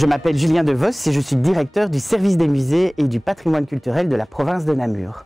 Je m'appelle Julien Devos et je suis directeur du service des musées et du patrimoine culturel de la province de Namur.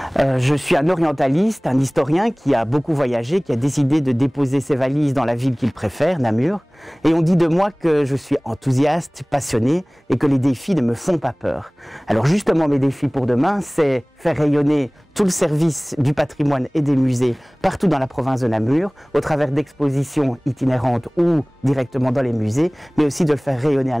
Euh, je suis un orientaliste, un historien qui a beaucoup voyagé, qui a décidé de déposer ses valises dans la ville qu'il préfère, Namur. Et on dit de moi que je suis enthousiaste, passionné et que les défis ne me font pas peur. Alors justement, mes défis pour demain, c'est faire rayonner tout le service du patrimoine et des musées partout dans la province de Namur, au travers d'expositions itinérantes ou directement dans les musées, mais aussi de le faire rayonner à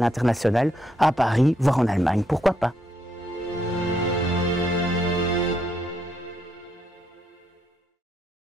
l'international, à Paris, voire en Allemagne. Pourquoi pas